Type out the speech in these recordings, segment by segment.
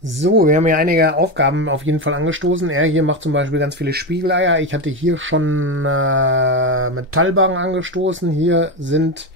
So, wir haben hier einige Aufgaben auf jeden Fall angestoßen. Er hier macht zum Beispiel ganz viele Spiegeleier. Ich hatte hier schon äh, Metallbarren angestoßen. Hier sind,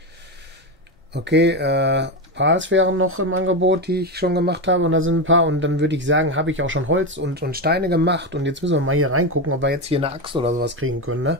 okay, äh, Palsphären noch im Angebot, die ich schon gemacht habe. Und da sind ein paar. Und dann würde ich sagen, habe ich auch schon Holz und, und Steine gemacht. Und jetzt müssen wir mal hier reingucken, ob wir jetzt hier eine Axt oder sowas kriegen können. Ne?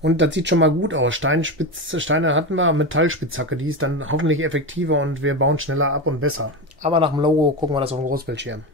Und das sieht schon mal gut aus. Steinspitz, Steine hatten wir, Metallspitzhacke, die ist dann hoffentlich effektiver und wir bauen schneller ab und besser. Aber nach dem Logo gucken wir das auf dem Großbildschirm.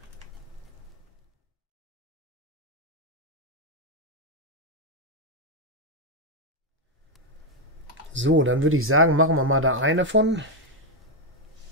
So, dann würde ich sagen, machen wir mal da eine von.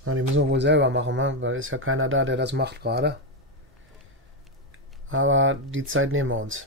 Ja, die müssen wir wohl selber machen, ne? weil ist ja keiner da, der das macht gerade. Aber die Zeit nehmen wir uns.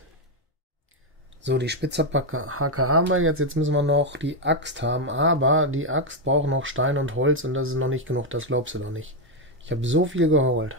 So, die Spitzhacke haben wir jetzt. Jetzt müssen wir noch die Axt haben. Aber die Axt braucht noch Stein und Holz und das ist noch nicht genug. Das glaubst du doch nicht. Ich habe so viel geholt.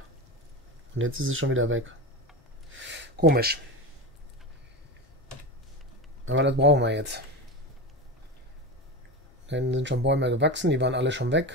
Und jetzt ist es schon wieder weg. Komisch. Aber das brauchen wir jetzt. Dann sind schon Bäume gewachsen. Die waren alle schon weg.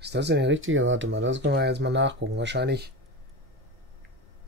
Ist das denn die richtige? Warte mal, das können wir jetzt mal nachgucken. Wahrscheinlich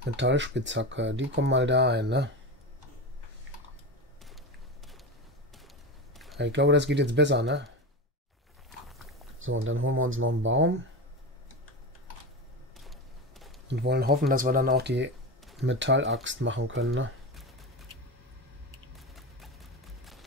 Metallspitzhacke. Die kommen mal dahin, ne? Ich glaube, das geht jetzt besser, ne? So, und dann holen wir uns noch einen Baum. Und wollen hoffen, dass wir dann auch die Metallaxt machen können, ne?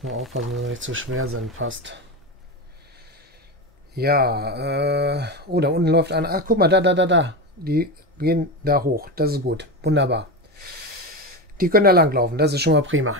Nur aufpassen, dass wir nicht zu schwer sind, passt. Ja, äh... Oh, da unten läuft einer. Ach, guck mal, da, da, da, da. Die gehen da hoch. Das ist gut. Wunderbar. Die können da langlaufen. Das ist schon mal prima.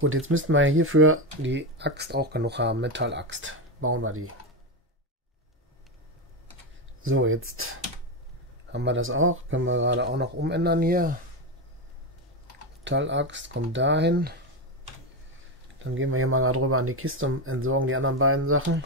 Gut, jetzt müssten wir hierfür die Axt auch genug haben. Metallaxt. Bauen wir die. So, jetzt haben wir das auch. Können wir gerade auch noch umändern hier. Metallaxt kommt dahin. Dann gehen wir hier mal gerade rüber an die Kiste und entsorgen die anderen beiden Sachen.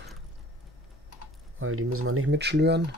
Weil die müssen wir nicht mitschlüren.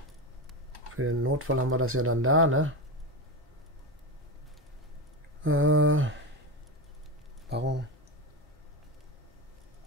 Für den Notfall haben wir das ja dann da, ne? Äh, warum?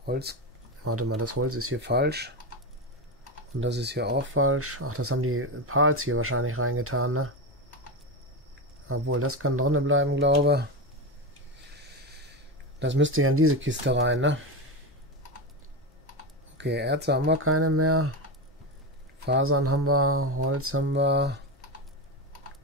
Holz. Warte mal, das Holz ist hier falsch. Und das ist hier auch falsch. Ach, das haben die Pals hier wahrscheinlich reingetan, ne? Obwohl, das kann drinnen bleiben, glaube Das müsste ja in diese Kiste rein, ne? Okay, Erze haben wir keine mehr. Fasern haben wir, Holz haben wir,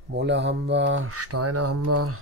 Wolle haben wir, Steine haben wir,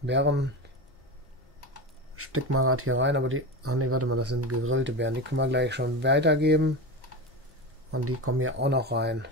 Bären stecken wir gerade hier rein, aber die, ach nee, warte mal, das sind gegrillte Bären, die können wir gleich schon weitergeben und die kommen hier auch noch rein.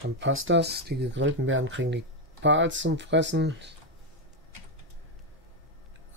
Dann passt das, die gegrillten Bären kriegen die Pals zum Fressen.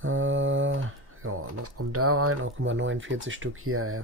Äh, ja, das kommt da rein, oh guck mal, 49 Stück hier, ey.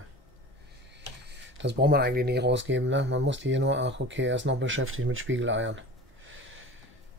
Das braucht man eigentlich nicht rausgeben, ne? Man muss die hier nur... Ach, okay, er ist noch beschäftigt mit Spiegeleiern.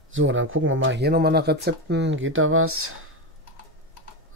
So, dann gucken wir mal hier nochmal nach Rezepten. Geht da was?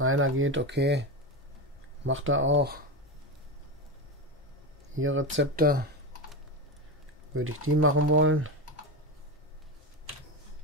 Einer geht, okay. Macht er auch. Hier Rezepte. Würde ich die machen wollen.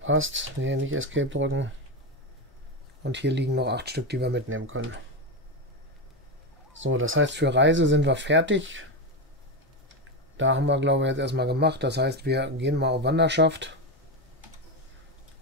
Passt. Nee, nicht Escape drücken. Und hier liegen noch acht Stück, die wir mitnehmen können. So, das heißt, für Reise sind wir fertig. Da haben wir, glaube ich, jetzt erstmal gemacht. Das heißt, wir gehen mal auf Wanderschaft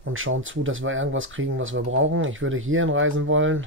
und schauen zu, dass wir irgendwas kriegen, was wir brauchen. Ich würde hierhin reisen wollen,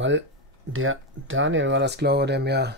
weil der Daniel war das, glaube ich, der mir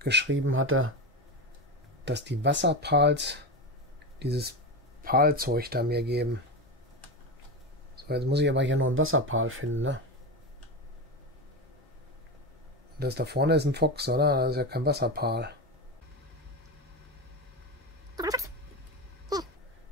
geschrieben hatte, dass die Wasserpals dieses Palzeug da mir geben. So, jetzt muss ich aber hier noch einen Wasserpal finden, ne? Das da vorne ist ein Fox, oder? Das ist ja kein Wasserpal.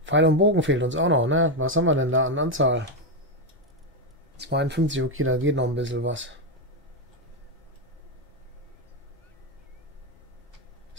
Pfeil und Bogen fehlt uns auch noch, ne? Was haben wir denn da an Anzahl? 52, okay, da geht noch ein bisschen was.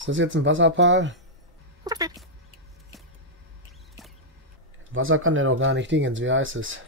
Ist das jetzt ein Wasserpal? Wasser kann der doch gar nicht dingens, wie heißt es?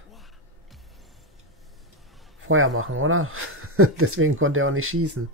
Feuer machen, oder? Deswegen konnte er auch nicht schießen.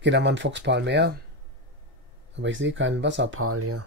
Okay, da war ein Foxpal mehr. Aber ich sehe keinen Wasserpal hier.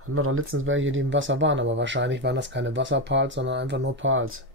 Hatten wir doch letztens welche, die im Wasser waren, aber wahrscheinlich waren das keine Wasserpals, sondern einfach nur Pals.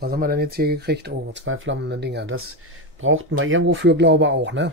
Was haben wir denn jetzt hier gekriegt? Oh, zwei flammende Dinger. Das brauchten wir irgendwo für, glaube auch, ne?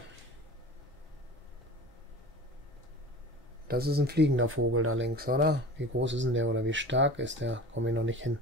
Das ist ein fliegender Vogel da links, oder? Wie groß ist denn der oder wie stark ist der? Komme ich noch nicht hin.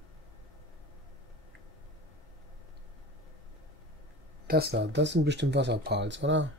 Das da, das sind bestimmt Wasserpals, oder?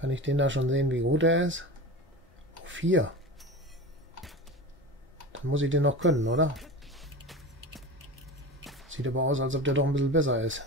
Kann ich den da schon sehen, wie gut er ist? Oh, vier. Dann muss ich den noch können, oder? Sieht aber aus, als ob der doch ein bisschen besser ist.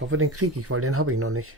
Ich hoffe, den kriege ich, weil den habe ich noch nicht.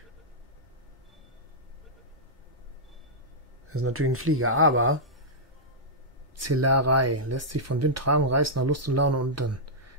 Das ist natürlich ein Flieger, aber Zellerei lässt sich von Wind tragen, reißt nach Lust und Laune und dann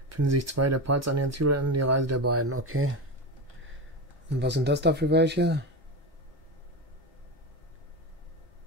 finden sich zwei der Parts an ihren Zielenden die Reise der beiden. Okay. Und was sind das da für welche?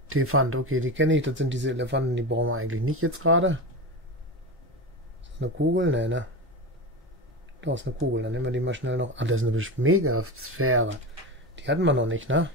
Tefant, okay, die kenne ich. Das sind diese Elefanten, die brauchen wir eigentlich nicht jetzt gerade. Ist das eine Kugel? Nee, ne? Doch, ist eine Kugel. Dann nehmen wir die mal schnell noch. Ah, das ist eine Megasphäre. Die hatten wir noch nicht, ne?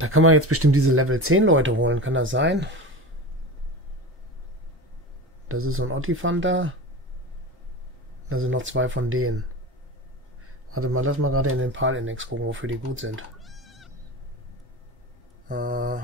Da kann man jetzt bestimmt diese Level 10 Leute holen. Kann das sein? Das ist so ein Ottifant da. Da sind noch zwei von denen. Warte mal, lass mal gerade in den PAL-Index gucken, wofür die gut sind. Äh,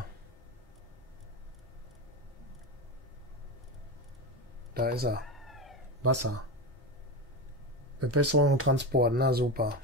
da ist er. Wasser. Verbesserung und Transport, na super.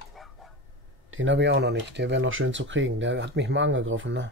Den habe ich auch noch nicht. Der wäre noch schön zu kriegen. Der hat mich mal angegriffen, ne?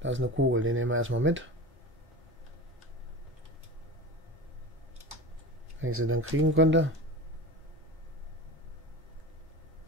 Da ist eine Kugel, den nehmen wir erstmal mit. Wenn ich sie dann kriegen könnte.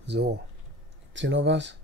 So. Gibt's hier noch was?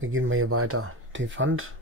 Wir gehen mal hier weiter. Tefant.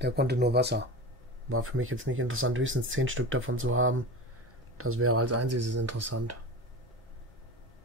Der konnte nur Wasser. War für mich jetzt nicht interessant, höchstens 10 Stück davon zu haben. Das wäre als einziges interessant.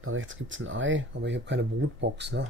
Da rechts gibt es ein Ei, aber ich habe keine Brutbox, ne?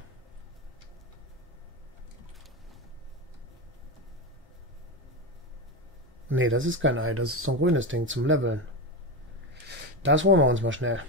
Ne, das ist kein Ei, das ist so ein grünes Ding zum Leveln. Das holen wir uns mal schnell.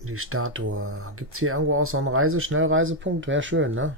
Die Statue. Gibt es hier irgendwo auch so einen Reise Schnellreisepunkt? Wäre schön, ne?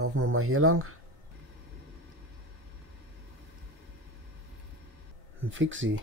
Laufen wir mal hier lang. Ein Fixie.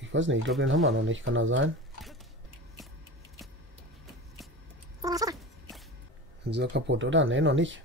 Ich weiß nicht, ich glaube, den haben wir noch nicht. Kann er sein? Ist er kaputt, oder? Ne, noch nicht.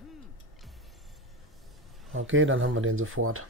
Okay, dann haben wir den sofort.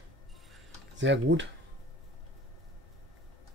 Sehr gut.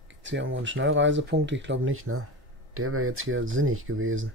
Gibt es hier irgendwo einen Schnellreisepunkt? Ich glaube nicht, ne? Der wäre jetzt hier sinnig gewesen.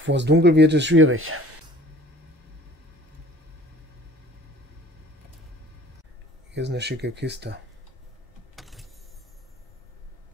Bevor es dunkel wird, ist schwierig. Hier ist eine schicke Kiste.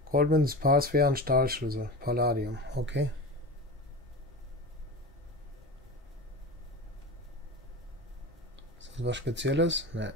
Goldmans Passphären Stahlschlüssel. Palladium. Okay. Ist das was Spezielles? Ne.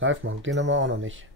Live Monk, den haben wir auch noch nicht.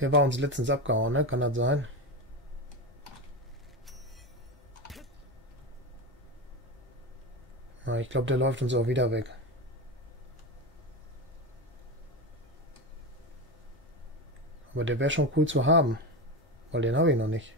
Der war uns letztens abgehauen, ne? Kann das sein? Ja, ich glaube, der läuft uns auch wieder weg. Aber der wäre schon cool zu haben. Weil den habe ich noch nicht.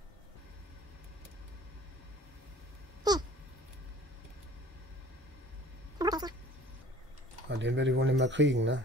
Ja, den werde ich wohl nicht mehr kriegen, ne?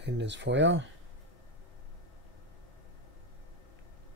Da hinten ist Feuer.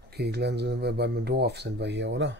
Okay, gleich sind wir beim Dorf, sind wir hier, oder?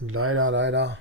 Und leider, leider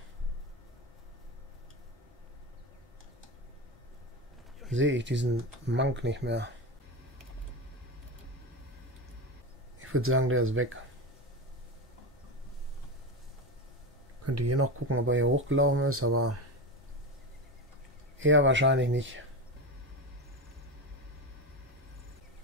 sehe ich diesen Mank nicht mehr. Ich würde sagen, der ist weg. Könnte hier noch gucken, ob er hier hochgelaufen ist, aber eher wahrscheinlich nicht.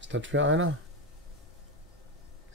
ist das für einer?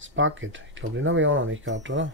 Sparkit. Ich glaube, den habe ich auch noch nicht gehabt, oder?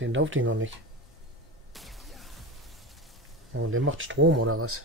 Den durfte ich noch nicht. Oh, der macht Strom, oder was?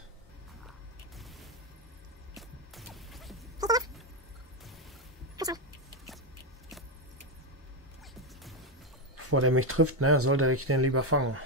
Bevor der mich trifft, ne, sollte ich den lieber fangen.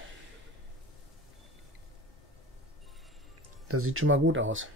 Das sieht schon mal gut aus.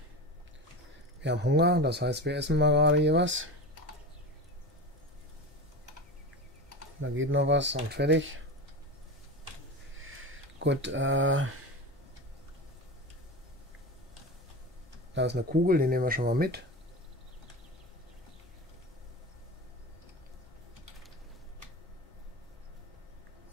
Wir haben Hunger, das heißt, wir essen mal gerade hier was. Da geht noch was und fertig. Gut, äh, da ist eine Kugel, die nehmen wir schon mal mit.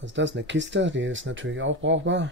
Was ist das? Eine Kiste, die ist natürlich auch brauchbar.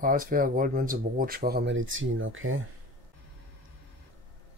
Baswehr, Goldmünze, Brot, schwache Medizin, okay.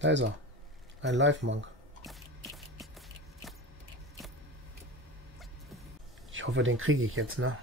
Da ist er. Ein Live-Monk. Ich hoffe, den kriege ich jetzt, ne?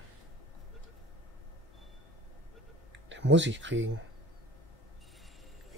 Den muss ich kriegen.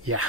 Ja.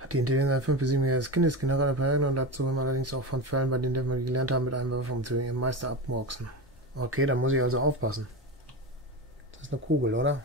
Hat die Intelligenz 5 bis 7 Jahre des Kindes generell verhältnis und dazu allerdings auch von Fällen, bei denen wir gelernt haben, mit einem Würfel umzugehen, ihren Meister abmurksen. Okay, dann muss ich also aufpassen. Das ist eine Kugel, oder?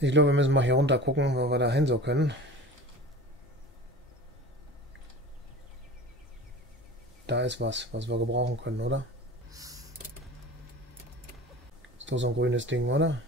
Ich glaube, wir müssen mal hier runter gucken, wo wir da hin so können. Da ist was, was wir gebrauchen können, oder? Ist doch so ein grünes Ding, oder?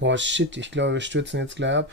Boah, shit, ich glaube, wir stürzen jetzt gleich ab.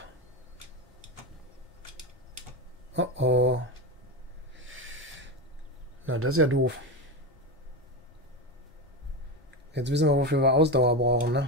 Oh oh. Na, das ist ja doof. Jetzt wissen wir, wofür wir Ausdauer brauchen, ne?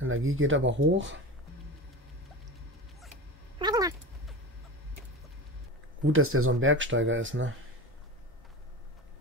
Energie geht aber hoch. Gut, dass der so ein Bergsteiger ist, ne?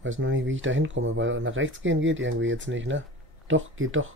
Weiß nur nicht, wie ich da hinkomme, weil nach rechts gehen geht irgendwie jetzt nicht, ne? Doch, geht doch.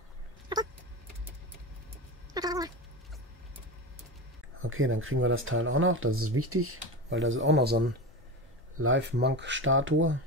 Okay, dann kriegen wir das Teil auch noch. Das ist wichtig, weil das ist auch noch so ein Live-Monk-Statue.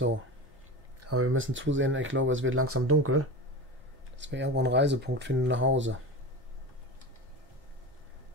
So. Aber wir müssen zusehen, ich glaube, es wird langsam dunkel. Dass wir irgendwo einen Reisepunkt finden nach Hause.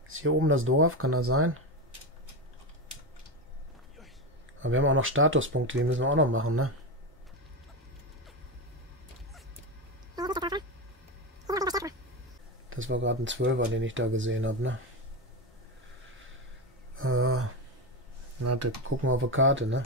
Ist hier oben das Dorf? Kann das sein? Aber wir haben auch noch Statuspunkte, die müssen wir auch noch machen, ne? Das war gerade ein Zwölfer, den ich da gesehen habe, ne? Äh, warte, gucken wir auf der Karte, ne?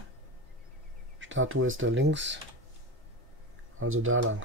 Statue ist da links. Also da lang.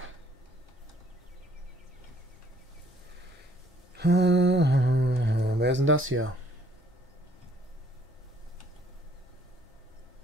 Wer ist denn das hier?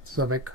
Ist er weg.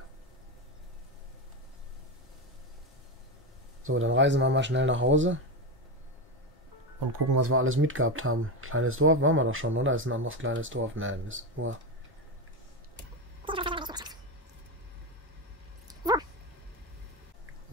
So, dann reisen wir mal schnell nach Hause. Und gucken, was wir alles mitgehabt haben. Kleines Dorf waren wir doch schon, oder? Ist ein anderes kleines Dorf? Nein, ist nur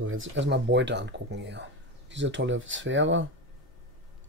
So, jetzt erstmal Beute angucken hier. Diese tolle Sphäre.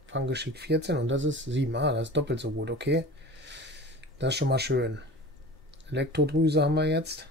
Fanggeschick 14 und das ist 7. Ah, das ist doppelt so gut, okay. Das ist schon mal schön. Elektrodrüse haben wir jetzt.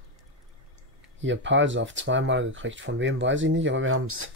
Hier, Palsaft zweimal gekriegt. Von wem weiß ich nicht, aber wir haben es.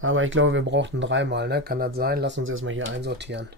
aber ich glaube, wir brauchten dreimal, ne? Kann das sein? Lass uns erstmal hier einsortieren.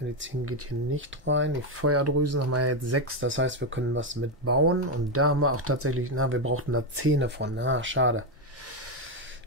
Medizin geht hier nicht rein. Die Feuerdrüsen haben wir jetzt sechs, das heißt, wir können was mitbauen. Und da haben wir auch tatsächlich, na, wir brauchten da Zähne von. Na, schade.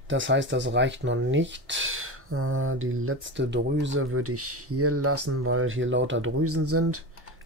Das heißt, das reicht noch nicht. Äh, die letzte Drüse würde ich hier lassen, weil hier lauter Drüsen sind.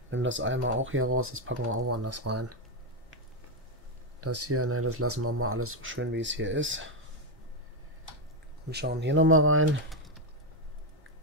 Nimm das einmal auch hier raus, das packen wir auch woanders rein. Das hier, ne, das lassen wir mal alles so schön, wie es hier ist. Und schauen hier nochmal rein.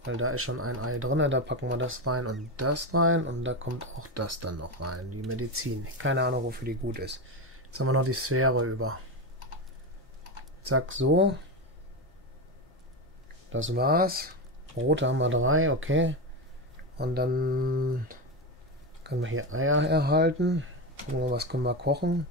Weil da ist schon ein Ei drin, da packen wir das rein und das rein und da kommt auch das dann noch rein, die Medizin. Keine Ahnung, wofür die gut ist. Jetzt haben wir noch die Sphäre über. Zack, so. Das war's. Rote haben wir drei, okay. Und dann können wir hier Eier erhalten. Gucken wir, was können wir kochen.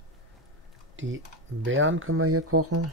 Die Beeren können wir hier kochen.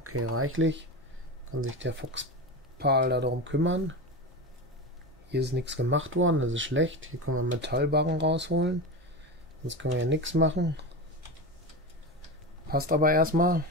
Okay, reichlich. Kann sich der Fuchspal darum kümmern. Hier ist nichts gemacht worden, das ist schlecht. Hier können wir Metallbarren rausholen. Sonst können wir hier nichts machen. Passt aber erstmal.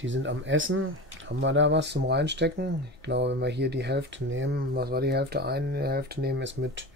Die sind am Essen. Haben wir da was zum Reinstecken? Ich glaube, wenn wir hier die Hälfte nehmen, was war die Hälfte? Eine Hälfte nehmen ist mit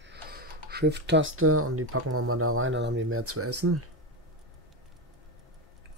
Shift-Taste und die packen wir mal da rein, dann haben die mehr zu essen.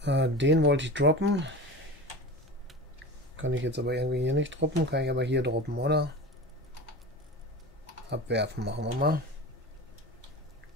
Äh, den wollte ich droppen. Kann ich jetzt aber irgendwie hier nicht droppen, kann ich aber hier droppen, oder? Abwerfen machen wir mal.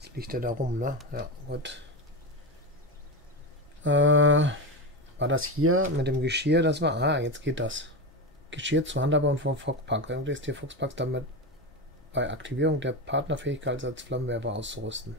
Jetzt liegt er da rum, ne? Ja, gut. Äh, war das hier mit dem Geschirr? Das war. Ah, jetzt geht das. Geschirr zu Handhabern von Foxpack. Irgendwie ist hier Foxpack damit bei Aktivierung der Partnerfähigkeit als Flammenwerfer auszurüsten.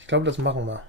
Ich glaube, das machen wir.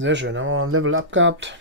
Sehr schön, haben wir ein Level up gehabt.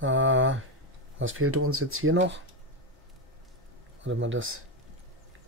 Äh, was fehlte uns jetzt hier noch? Warte mal, das...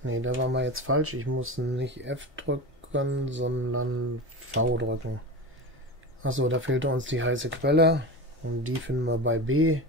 Ne, da war mal jetzt falsch. Ich muss nicht F drücken, sondern V drücken. Achso, da fehlte uns die heiße Quelle. Und die finden wir bei B.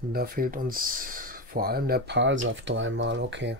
Und da fehlt uns vor allem der Palsaft dreimal. Okay.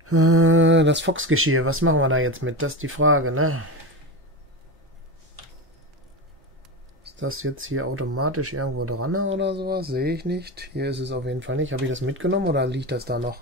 Äh, das Foxgeschirr, was machen wir da jetzt mit? Das ist die Frage, ne? Ist das jetzt hier automatisch irgendwo dran oder sowas? Sehe ich nicht. Hier ist es auf jeden Fall nicht. Habe ich das mitgenommen oder liegt das da noch?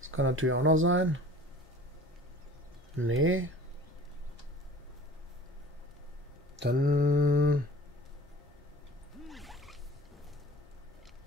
Das kann natürlich auch noch sein. Nee. Dann...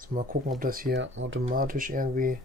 Mal gucken, ob das hier automatisch irgendwie...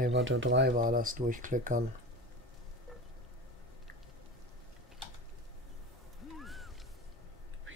Ne, warte, 3 war das, durchklickern.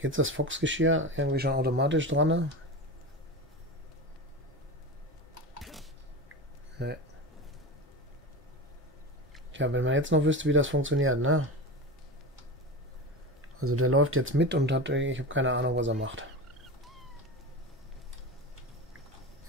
Jetzt das Foxgeschirr irgendwie schon automatisch dran, ne? Nee. Tja, wenn man jetzt noch wüsste, wie das funktioniert, ne? Also der läuft jetzt mit und hat, ich habe keine Ahnung, was er macht.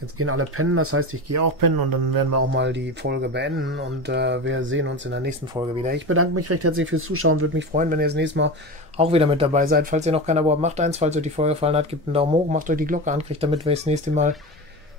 Jetzt gehen alle pennen, das heißt, ich gehe auch pennen und dann werden wir auch mal die Folge beenden und äh, wir sehen uns in der nächsten Folge wieder. Ich bedanke mich recht herzlich fürs Zuschauen, würde mich freuen, wenn ihr das nächste Mal auch wieder mit dabei seid. Falls ihr noch kein Abo habt, macht eins. Falls euch die Folge gefallen hat, gebt einen Daumen hoch, macht euch die Glocke an, kriegt damit, wenn ich das nächste Mal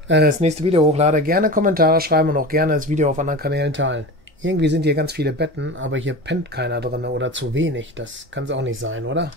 äh, das nächste Video hochlade. Gerne Kommentare schreiben und auch gerne das Video auf anderen Kanälen teilen. Irgendwie sind hier ganz viele Betten, aber hier pennt keiner drin oder zu wenig. Das kann es auch nicht sein, oder?